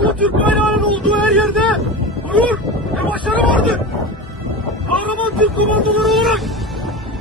Ama Türk bayrağının olduğu her yerde gurur ve başarı vardır. Kahraman Türk komandoları olarak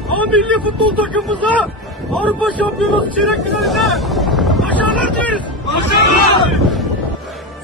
A milli futbol takımımıza Avrupa Şampiyonası çeyrek finalinde başarılar dileriz. Başarılar!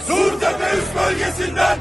Surtepe üst bölgesinden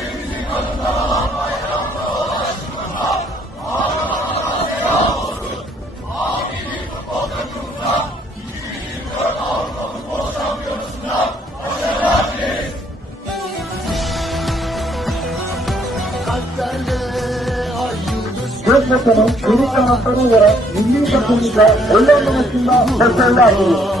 Göz vatanı, çelik kanatları olarak milli takımımıza Hollanda maçında başarılar diliyoruz.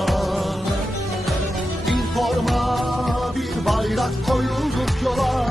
Bayrak koyulduk yola.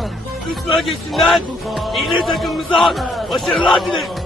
Üst bölgesinden milli takımımıza başarılar dileriz.